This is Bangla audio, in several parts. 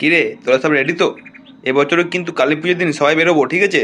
কিরে তোরা সব রেডি তো? এবছরও কিন্তু কালী পুজোর দিন সবাই বেরোবো ঠিক আছে?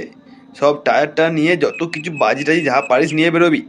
সব টায়ারটা নিয়ে যত কিছু বাজি টাজি যা পারিস নিয়ে বেরোবি।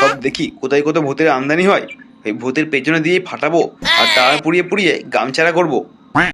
সব দেখি কোথায় কোথায় ভূতের আমদানি হয়। ওই ভূতের পেছনে দিয়ে ফাটাবো আর টায়ার পুড়িয়ে পুড়িয়ে গামছাড়া করব।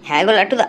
হ্যাঁ গো লাট্টুদা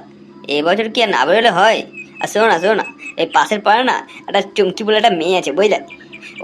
এবছর কি আর না বেরোলে হয়? আর শোনো না শোনো না এই পাশের পাড়া না একটা চুমকি বলে একটা মেয়ে আছে বুঝলে?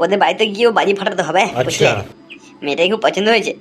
ওদের বাড়িতে গিয়েও বাজি ফাটাতে হবে বুঝলে? মেয়েটাই খুব পছন্দ হয়েছে।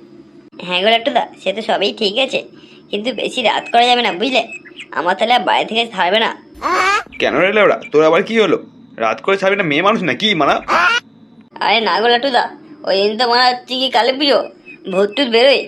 হ্যাঁ গো লাট্টুদা সে তো সবই ঠিক আছে। কিন্তু বেশি রাত করা যাবে না বুঝলে? আমার তাহলে আর বাড়ি থেকে ছাড়বে না। কেন রে ওরা তোর আবার কি হলো? রাত করে ছাড়বি না মেয়ে মানুষ না কি মানা? আরে না গো লাট্টুদা ওই দিন তো মনে হচ্ছে কি কালী পুজো ভূত টুত বেরোয়।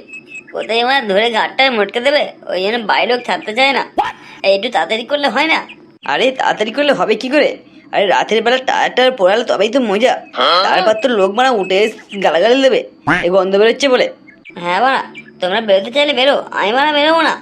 কোথায় আমার ধরে ঘাটটায় মটকে দেবে? ওই জন্য বাইরে লোক ছাড়তে চায় না। একটু তাড়াতাড়ি করলে হয় না? আরে তাড়াতাড়ি করলে হবে কি করে? আরে রাতের বেলা টায়ারটার পোড়ালে তবেই তো মজা। তারপর তো লোক মানা উঠে গালাগালি দেবে। এই গন্ধ বেরোচ্ছে বলে। হ্যাঁ বানা তোমরা বেরোতে চাইলে বেরো আমি মানা বেরোবো না।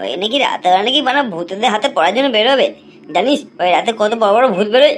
ওই নাকি রাতে বেলা নাকি মানে ভূতেদের হাতে পড়ার জন্য বেরোবে। জানিস ওই রাতে কত বড় বড় ভূত বেরোয়।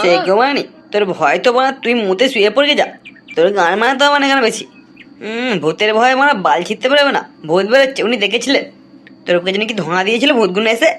সে কেউ মানে তোর ভয় তো বানা তুই মুতে শুয়ে পড়ে যা। তোর গান মানে তো মানে কেন বেশি? হুম ভূতের ভয়ে মানে বাল ছিটতে পারবে না। ভূত বেরোচ্ছে উনি দেখেছিলেন? তোর ওকে যেন কি ধোঁয়া দিয়েছিল ভূতগুলো এসে।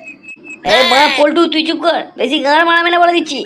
এ বাড়া পল্টু তুই চুপ কর বেশি গান মারাবে না বলে দিচ্ছি।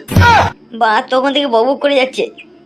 বা তখন থেকে বকবক করে যাচ্ছে।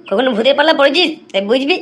কখনো ভূতের পাল্লা পড়েছিস? তাই বুঝবি?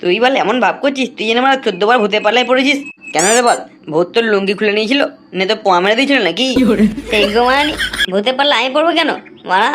তুই বল এমন ভাব করছিস? তুই যেন আমার চোদ্দ বার ভূতে পাল্লায় পড়েছিস। কেন রে বল? ভূত তোর লুঙ্গি খুলে নিয়েছিল নে তো পোয়া মেরে দিয়েছিল নাকি? সেই গোমারানি ভূতে পারলে আমি পড়ব কেন? মারা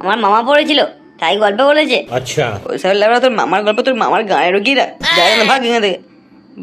আমার মামা পড়েছিল তাই গল্প বলেছে। আচ্ছা। ওই সব তোর মামার গল্প তোর মামার গায়ে ঢুকিয়ে রাখ যাই না ভাগ ভেঙে দেখে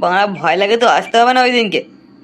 বাংলা ভয় লাগে তো আসতে হবে না ওই দিনকে।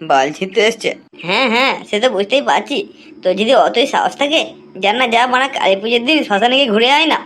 বাল ছিঁড়তে এসছে। হ্যাঁ হ্যাঁ সে তো বুঝতেই পারছি। তো যদি অতই সাহস থাকে যার না যা মানা কালী পুজোর দিন শ্মশানে গিয়ে ঘুরে আয় না।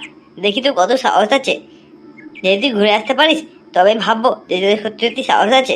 দেখি তো কত সাহস আছে। যদি ঘুরে আসতে পারিস তবে ভাববো যে যদি সত্যি সত্যি সাহস আছে।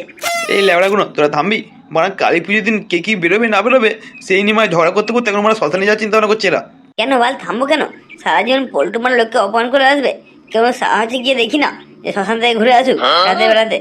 এই ল্যাবড়াগুলো তোরা থামবি। মানে কালী পুজোর দিন কে কি বেরোবে না বেরোবে সেই নিয়ে মানে ঝগড়া করতে করতে এখন মানে শ্মশানে যাওয়ার চিন্তা ভাবনা করছে এরা। কেন বল থামবো কেন? সারা জীবন পল্টু মানে লোককে অপমান করে আসবে। কেন সাহায্যে গিয়ে দেখি না যে শ্মশান থেকে ঘুরে আসুক রাতে বেড়াতে।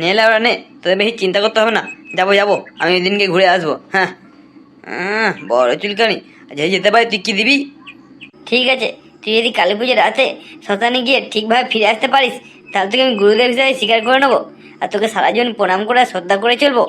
নেলে ওরা নে। তোদের বেশি চিন্তা করতে হবে না। যাব যাব। আমি ওই দিনকে ঘুরে আসব হ্যাঁ। বড় চুলকানি। যে যেতে পারি তুই কি দিবি? ঠিক আছে তুই যদি কালী পুজোর রাতে শ্মশানে গিয়ে ঠিকভাবে ফিরে আসতে পারিস তাহলে তোকে আমি গুরুদেব হিসাবে স্বীকার করে নেব। আর তোকে সারা জীবন প্রণাম করে শ্রদ্ধা করে চলবো।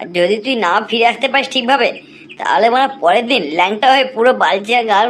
আর যদি তুই না ফিরে আসতে পারিস ঠিকভাবে, তাহলে মানে পরের দিন ল্যাংটা হয়ে পুরো বালচিয়া গান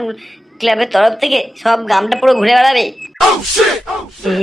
ক্লাবের তরফ থেকে সব গ্রামটা পুরো ঘুরে বেড়াবে।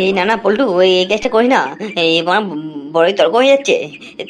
এই না না, পল্টু, ওই এই কাজটা করিস না। এই আমার বড়ই তর্ক হয়ে যাচ্ছে।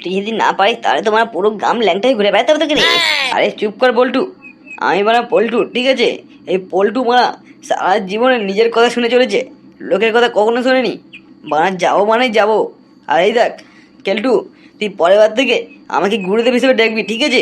তুই যদি না পারিস, তাহলে তোমার পুরো গ্রাম ল্যাংটাই ঘুরে বেড়াতে হবে তোকে। আরে চুপ কর পল্টু। আমি মানে পল্টু, ঠিক আছে? এই পল্টু মারা সারা জীবনে নিজের কথা শুনে চলেছে। লোকের কথা কখনো শোনেনি। বানা যাব মানে যাব। আর এই দেখ কেলটু তুই পরের বার থেকে আমাকে ঘুরে গুরুদেব হিসেবে ডাকবি ঠিক আছে?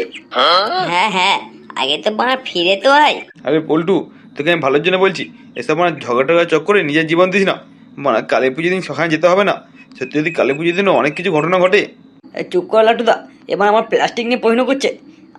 হ্যাঁ হ্যাঁ আগে তো বানা ফিরে তো আয়। আরে পল্টু তোকে আমি ভালোর জন্য বলছি এসব মানে ঝগড়া টগড়া চক্করে নিজের জীবন দিস না। মানে কালী পুজোর দিন সকালে যেতে হবে না। সত্যি যদি কালী পুজোর দিন অনেক কিছু ঘটনা ঘটে। এই চুপ কর লাটুদা এবার আমার প্লাস্টিক নিয়ে প্রশ্ন করছে।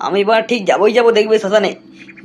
আমি এবার ঠিক যাবোই যাব দেখবে শ্মশানে।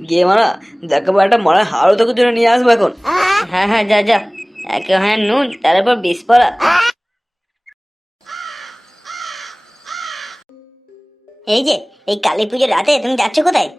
গিয়ে মারা দেখাবো একটা মরা হাড়ও তোকে জন্য নিয়ে আসব এখন। হ্যাঁ হ্যাঁ যা যা। একে হ্যাঁ নুন তারপর বিষ পড়া এই যে এই কালী পুজোর রাতে তুমি যাচ্ছ কোথায়?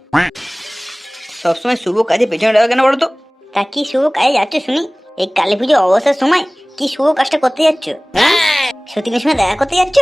সবসময় শুভ কাজে পেছনে ডাকা কেন বলো তো? তা কি শুভ কাজে যাচ্ছ শুনি? এই কালী পুজো অবস্থার সময় কি শুভ কাজটা করতে যাচ্ছ? হ্যাঁ। সতীনের সঙ্গে দেখা করতে যাচ্ছ?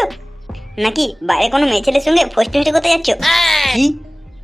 নাকি বাইরে কোনো মেয়ে ছেলের সঙ্গে ফস্ট করতে যাচ্ছ? কি?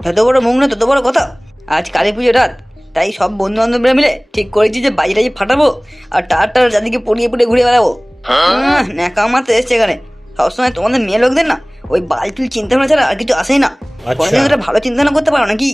যত বড় মুখ না তত বড় কথা। আজ কালী পুজো রাত। তাই সব বন্ধু বান্ধবরা মিলে ঠিক করেছি যে বাজি টাজি ফাটাবো আর টার টার যাদিকে পড়িয়ে পড়িয়ে ঘুরে বেড়াবো। আহ, ন্যাকা মারতে এসছে এখানে। সবসময় তোমাদের মেয়ে লোকদের না ওই বালচুল চিন্তা ভাবনা ছাড়া আর কিছু আসেই না। আচ্ছা। কোনোদিন ওরা ভালো চিন্তা ভাবনা করতে পারো নাকি?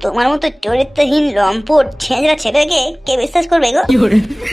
তোমার মতো চরিত্রহীন লম্পট ছেঁচড়া ছেলেকে কে বিশ্বাস করবে গো?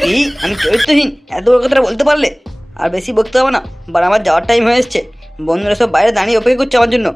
এই আমি চরিত্রহীন? এত বড় কথাটা বলতে পারলে? আর বেশি বকতে হবে না বার আমার যাওয়ার টাইম হয়ে এসছে। বন্ধুরা সব বাইরে দাঁড়িয়ে অপেক্ষা করছে আমার জন্য।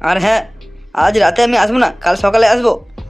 আর হ্যাঁ আজ রাতে আমি আসব না কাল সকালে আসব।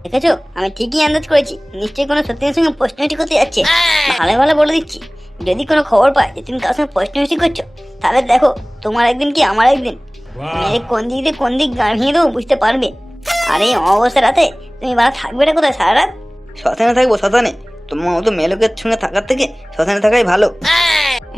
দেখেছ? আমি ঠিকই আন্দাজ করেছি। নিশ্চয়ই কোনো সত্যির সঙ্গে মিস্টি করতে যাচ্ছে। ভালো ভালো বলে দিচ্ছি। যদি কোনো খবর পাই যে তুমি কারোর সঙ্গে মিস্টি করছ তাহলে দেখো তোমার একদিন কি আমার একদিন? মেরে কোন দিক দিয়ে কোন দিক গান ভেঙে দেবো বুঝতে পারবে? আর এই অবস্থা রাতে তুমি বাড়া থাকবে না কোথায় সারা রাত? শ্মশানে থাকব শ্মশানে তোমার মতো মেয়ে লোকের সঙ্গে থাকার থেকে শ্মশানে থাকাই ভালো।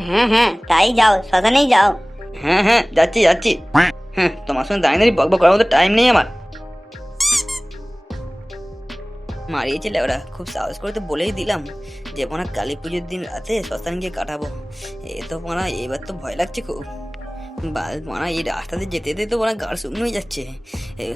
হ্যাঁ হ্যাঁ তাই যাও শ্মশানেই যাও। হ্যাঁ হ্যাঁ যাচ্ছি যাচ্ছি। হ্যাঁ তোমার সঙ্গে দাঁড়িয়ে দাঁড়িয়ে বকবক করার মতো টাইম নেই আমার। মারিয়েছিল ওরা। খুব সাহস করে তো বলেই দিলাম যে মনে কালী পুজোর দিন রাতে শ্মশান গিয়ে কাটাবো। এ তো মনে এবার তো ভয় লাগছে খুব। মানা এই রাস্তাতে যেতে যেতে তো ওরা গাড় শুকনো হয়ে যাচ্ছে।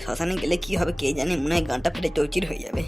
শ্মশানে গেলে কি হবে কে জানে মনে হয় গানটা ফেটে চৌচির হয়ে যাবে।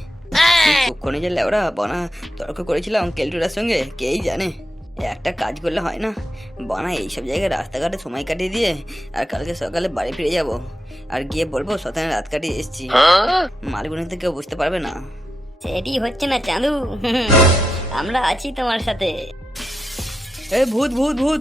কখনো যে লেওরা বনা তর্ক করেছিলাম কেলটুরার সঙ্গে কেই জানে? একটা কাজ করলে হয় না। বনা এইসব জায়গায় রাস্তাঘাটে সময় কাটিয়ে দিয়ে আর কালকে সকালে বাড়ি ফিরে যাব। আর গিয়ে বলব শ্মশানে রাত কাটিয়ে এসেছি। মালগুলো তো কেউ বুঝতে পারবে না। সেটি হচ্ছে না চাঁদু। আমরা আছি তোমার সাথে। এ ভূত ভূত ভূত।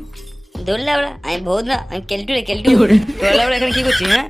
ধরলে আমরা আমি ভূত না আমি কেলটু। রে কেলটু ধরলে আমরা এখানে কি করছি হ্যাঁ?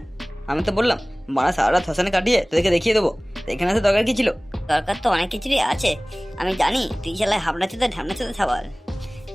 আমি তো বললাম মারা সারা রাত কাটিয়ে তোদেরকে দেখিয়ে দেবো। এখানে তো দরকার কি ছিল? দরকার তো অনেক কিছুরই আছে। আমি জানি তুই চালায় হাবনা চোদা ঢামনা চোদা সাবাল।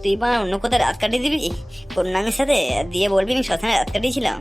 তুই বা অন্য কোথাও রাত কাটিয়ে দিবি? কন্যাঙ্গের সাথে দিয়ে বলবি আমি শ্মশানে রাত কাটিয়েছিলাম।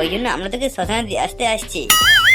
ওই জন্য আমরা তোকে শ্মশানে দিয়ে আসতে আসছি।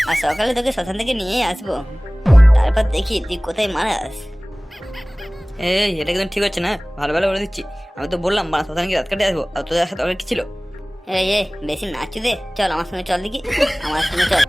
আর সকালে তোকে শ্মশান থেকে নিয়েই আসব। তারপর দেখি তুই কোথায় মারাস এই এটা একদম ঠিক হচ্ছে না। ভালো ভালো বলে দিচ্ছি। আমি তো বললাম মা শ্মশানে কি রাত কাটে আসব। আর তোদের সাথে কি ছিল? এই এ বেশি নাচু দে। চল আমার সঙ্গে চল দেখি। আমার সঙ্গে চল।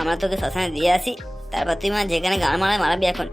আমরা তোকে শ্মশানে দিয়ে আসি। তারপর তুই মা যেখানে গান মারায় মারাবি এখন।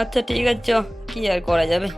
আচ্ছা ঠিক আছে কি আর করা যাবে?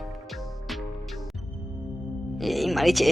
এই মারিছে।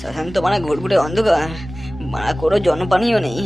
শ্মশান তো মানে ঘুরঘুরে অন্ধকার। মারা কোনো জনপানিও নেই।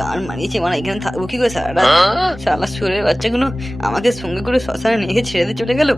গান মারিয়েছে মানে এখানে থাকব কি করে? সারা রাত? শালা সুরের বাচ্চাগুলো আমাকে সঙ্গে করে শ্মশানে নিয়ে ছেড়ে দিয়ে চলে গেল।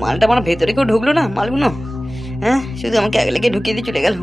মালটা আমার ভেতরে কেউ ঢুকলো না মালগুলো। হ্যাঁ শুধু আমাকে একলাকে ঢুকিয়ে দিয়ে চলে গেল।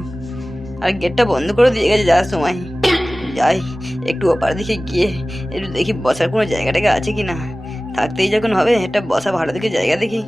আর গেটটা বন্ধ করে দিয়ে গেছে যাওয়ার সময়। যাই একটু ওপার দিকে গিয়ে একটু দেখি বসার কোনো জায়গাটাকে আছে কি না থাকতেই যখন হবে একটা বসা ভালো দিকে জায়গা দেখি।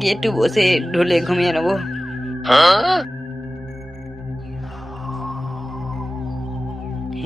গিয়ে একটু বসে ঢোলে ঘুমিয়ে নেব।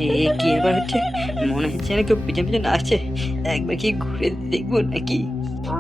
এ কি এবার হচ্ছে? মনে হচ্ছে না কেউ পিছনে পিছনে আসছে। একবার কি ঘুরে দেখব নাকি?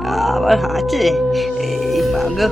আবার হাঁচে এই মাগো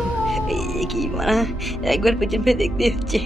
এই কি মারা? একবার পেছন ফিরে দেখতে হচ্ছে।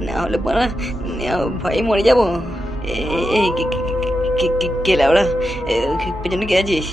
না হলে মারা ভয়ে মরে যাব। এই কে- লাউড়া পেছনে কে আছিস?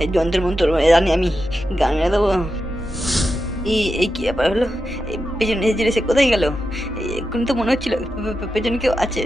এই যন্ত্রের মন্ত্র জানি আমি। গান দেবো। এই কি ব্যাপার হলো? পেছনে এসে সে কোথায় গেল? এখন তো মনে হচ্ছিল পেছনে কেউ আছে।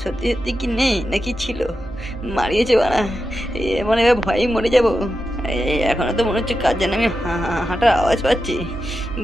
সত্যি সত্যি কি নেই? নাকি ছিল? মারিয়েছে বানা মানে ভয়েই মরে যাব। এই এখনও তো মনে হচ্ছে কাজ যেন আমি হাঁটার আওয়াজ পাচ্ছি।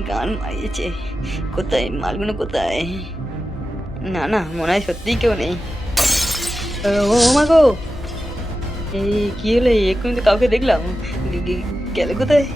গান মারিয়েছে। কোথায়? মালগুলো কোথায়? না না, মনে হয় সত্যিই কেউ নেই। ও মা গো! এই কি হলো? এক্ষুনি তো কাউকে দেখলাম। গেল কোথায়?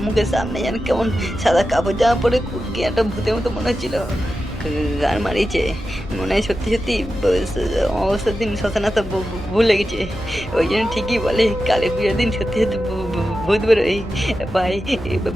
মুখের সামনে যেন কেমন সাদা কাপড় জামা পরে কুটকে একটা ভূতের মতো মনে হচ্ছিল। গান মারিয়েছে। মনে হয় সত্যি সত্যি অবস্থার দিন ভু- ভুলে গেছে ওই জন্য ঠিকই বলে, কালী পুজোর দিন সত্যি সত্যি ভূত বেরোয়। ভাই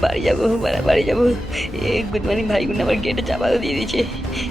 বাড়ি যাব, বাড়া যাব। এ, গুড মর্নিং ভাই গুণ আমার গেটে চাপা দিয়ে দিয়েছে।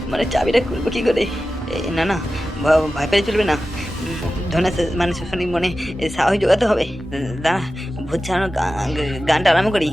মানে চাবিটা খুলবো কি করে? না না, ভ- ভয় পেয়ে চলবে না। ধনে মানে শুশুনি মনে সাহস জোগাতে হবে। দাঁড়া ভূত ছাড়ানো গানটা আরম্ভ করি।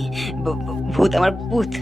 ভূত আমার ভূত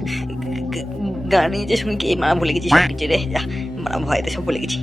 গান নিয়েছে শুনে কি মারা ভুলে গেছি সব কিছু রে। যা মারা ভয়তে সব ভুলে গেছি।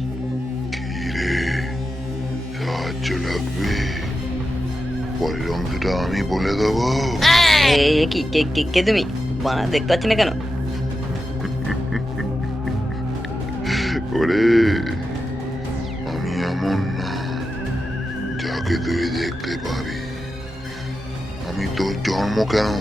সাহায্য লাগবে পরের অংশটা আমি বলে দেবো। কি কে কে কে তুমি? বানা দেখতে পাচ্ছি না কেন? ওরে আমি এমন যাকে তুই দেখতে পাবি? আমি তোর জন্ম কেন?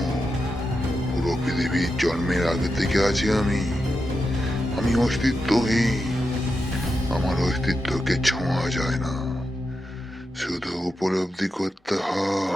পুরো পৃথিবীর জন্মের আগে থেকে আছি আমি। আমি অস্তিত্বহীন। আমার অস্তিত্বকে ছোঁয়া যায় না। শুধু উপলব্ধি করতে হয়।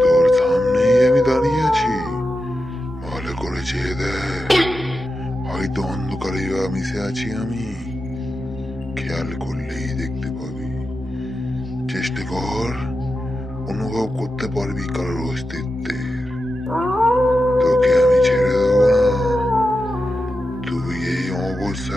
তোর সামনেই আমি দাঁড়িয়ে আছি। ভালো করে চেয়ে দেখ। হয়তো অন্ধকারে মিশে আছি আমি। খেয়াল করলেই দেখতে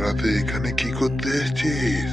রাতে এখানে কি করতে এসেছিস?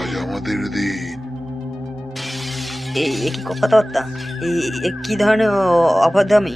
আজ আমাদের দিন। এই এ কি কথাবার্তা? এ কি ধরনের অ- আমি?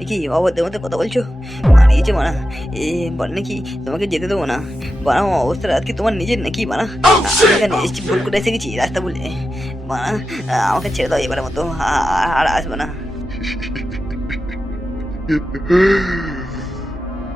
এ কি অভদ্রের মধ্যে কথা বলছো? মারিয়েছে মানা। এ বলে নাকি তোমাকে যেতে দেবো না। বানা অবস্থা রাত কি তোমার নিজের নাকি বানা আমি এখানে এসেছি ভুল করে এসে গেছি রাস্তা বলে। বানা আমাকে ছেড়ে দাও এবারের মতো। আর আসব না।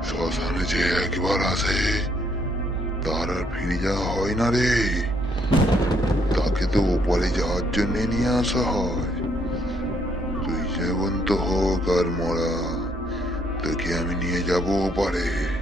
শ্মশানে যে একবার আসে তার আর ফিরে যাওয়া হয় না রে। তাকে তো ওপরে যাওয়ার জন্য নিয়ে আসা হয়। তুই জীবন্ত হোক আর মরা তোকে আমি নিয়ে যাব ওপারে।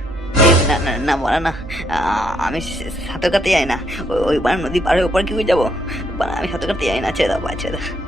না না না বলা না। আমি সাঁতার কাটতে যাই না। ওই- বার নদী পাড়ে ওপর কি করে যাব? আমি সাঁতার কাটতে যাই না ছেড়ে দাও বাড়া, ছেড়ে দাও।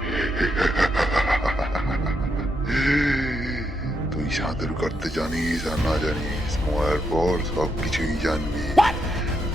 সাঁতার কাটতে জানিস আর না জানিস মরার পর সব কিছুই জানবি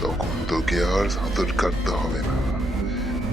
তখন তোকে আর সাঁতার কাটতে হবে না।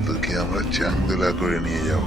তোকে আমরা চ্যাংদোলা করে নিয়ে যাব।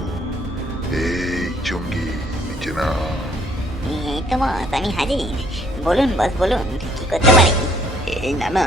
এই চঙ্গি নিচে না। বস আমি হাজির। বলুন বস বলুন কি করতে পারি? এই না না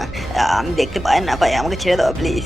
আমি দেখতে পাই না পাই আমাকে ছেড়ে দাও প্লিজ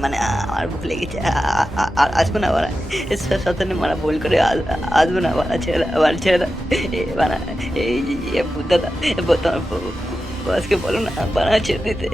মানে আমার ভুল লেগেছে আর আসব না বাড়া সাথে মারা ভুল করে আস- আসব না বাড়া ছেড়ে বাড়া ছেড়ে দাও বাড়া এই এ বুদ্ধা তোমার বসকে বলো না বাড়া ছেড়ে দিতে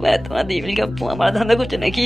বাড়া, তোমার দিবিলকে আমার ধান্দা করছ নাকি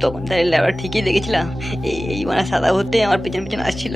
তখন তাহলে আবার ঠিকই দেখেছিলাম এই এই মানে সাদা হতে আমার পেছন পেছন আসছিল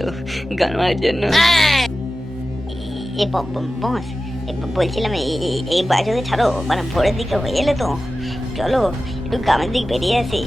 গান মারার জন্য এ বস বলছিলাম এই বাজারে ছাড়ো মানে ভোরের দিকে হয়ে এলে তো। চলো একটু গ্রামের দিক বেরিয়ে আসি।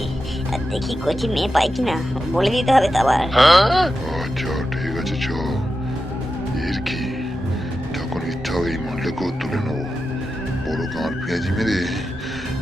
আর দেখি কচি মেয়ে পাই কিনা বলে দিতে হবে তো আবার। আচ্ছা ঠিক আছে চ। এর কি? যখন ইচ্ছা হবে এই মালটাকেও তুলে নেব। বড় পেঁয়াজি মেরে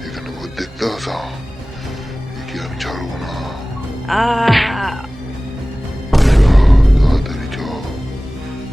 এখানে দেখতে আসা। একে আমি ছাড়বো না? তাড়াতাড়ি চ।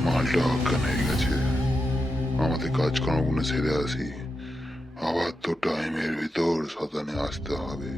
মালটা হয়ে গেছে আমাদের কাজকর্মগুলো সেরে আসি। আবার তো টাইমের ভিতর সাতানে আসতে হবে।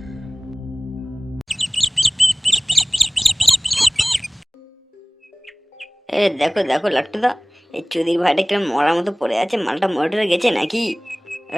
এ দেখো দেখো লাট্টুদা এই চুদির ভাইটা কিরম মরার মতো পড়ে আছে মালটা মরে গেছে নাকি?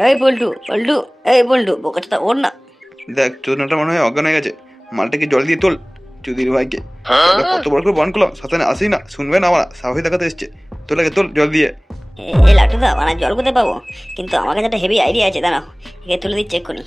এই পল্টু পল্টু এই পল্টু বোকাটা ওর না। দেখ চোদনাটা মনে হয় অজ্ঞান হয়ে গেছে। মালটাকে জল দিয়ে তোল চুদির ভাইকে। কত বড় করে বান করলাম সাথে আসি না শুনবে না আমার সাহসী দেখাতে এসছে। তোলাকে তোল জল দিয়ে এ- এই লাট্টুদা মানে জল কোথায় পাবো? কিন্তু আমার কাছে একটা হেভি আইডিয়া আছে দাঁড়াও একে তুলে দিচ্ছি এক্ষুনি।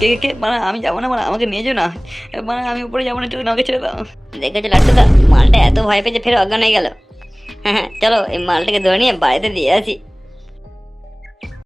কে কে মানে আমি যাব না মানে আমাকে নিয়ে যাও না। মানে আমি উপরে যাব না চলে আমাকে ছেড়ে দাও। দেখেছ লাট্টুদা মালটা এত ভয় পেয়েছে ফের অজ্ঞান হয়ে গেল। হ্যাঁ হ্যাঁ চলো এই মালটাকে ধরে নিয়ে বাড়িতে দিয়ে আসি।